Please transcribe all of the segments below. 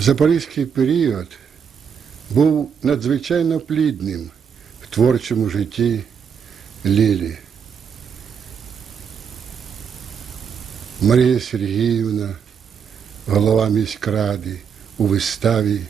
Запорізький період був надзвичайно плідним в творчому житті Лілі. Марія Сергіївна, голова міськради у виставі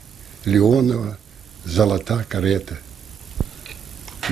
Леонова Золота карета.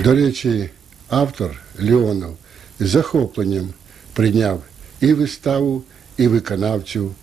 До речі, автор Леонов з захопленням прийняв і виставу, і виконавцю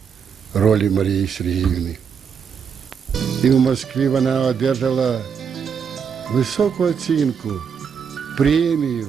ролі Марії Сергіївни. І в Москві вона одержала високу оцінку, премію.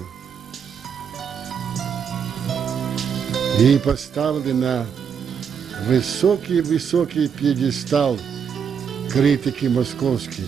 Її поставили на високий високий п'єдестал критики московські.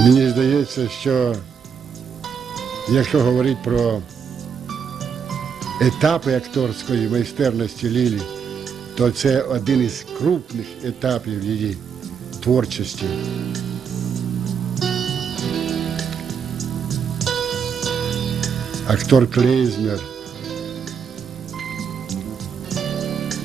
Мені здається, що якщо говорити про етапи акторської майстерності Лілі, то це один із крупних етапів її творчості. Актор Клейзнер.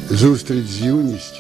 Зустріч з юністю.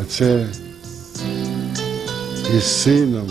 А це із сином.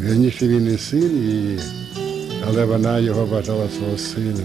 Вірніше він і син її, але вона його вважала свого сина.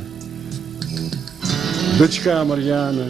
Дочка Мар'яна,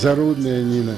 Зарудна Ніна.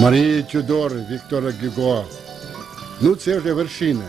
Марія Тюдор, Віктора Гюго. Ну це вже вершина.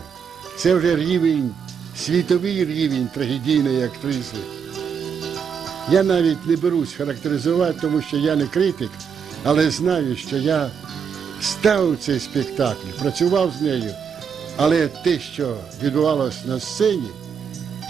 Це вже рівень, світовий рівень трагедійної актриси. Я навіть не берусь характеризувати, тому що я не критик, але знаю, що я ставив цей спектакль, працював з нею. Але те, що відбувалося на сцені,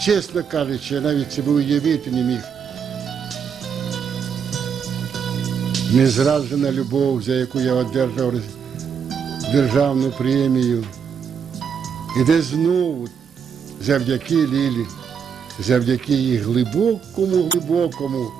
чесно кажучи, я навіть себе уявити не міг. Незраджена любов, за яку я одержав державну премію. І де знову завдяки Лілі, завдяки її глибокому, глибокому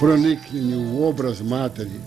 проникненню в образ матері.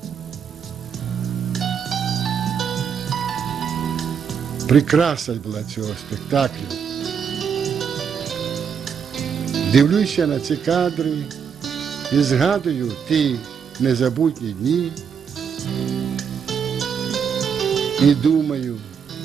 Прикраса була цього спектаклю. Дивлюся на ці кадри і згадую ті незабутні дні. І думаю,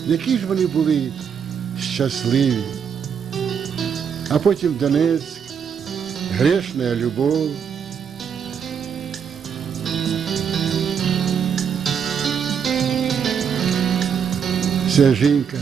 які ж вони були щасливі. А потім Донецьк, грешна любов. Ця жінка.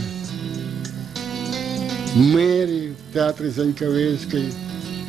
Мері в театрі Заньковецької,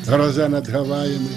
гроза над Гаваями.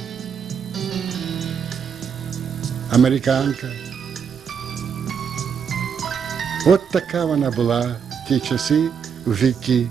Американка. От така вона була в ті часи в житті.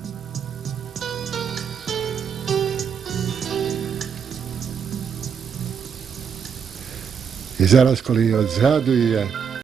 І зараз, коли от згадую я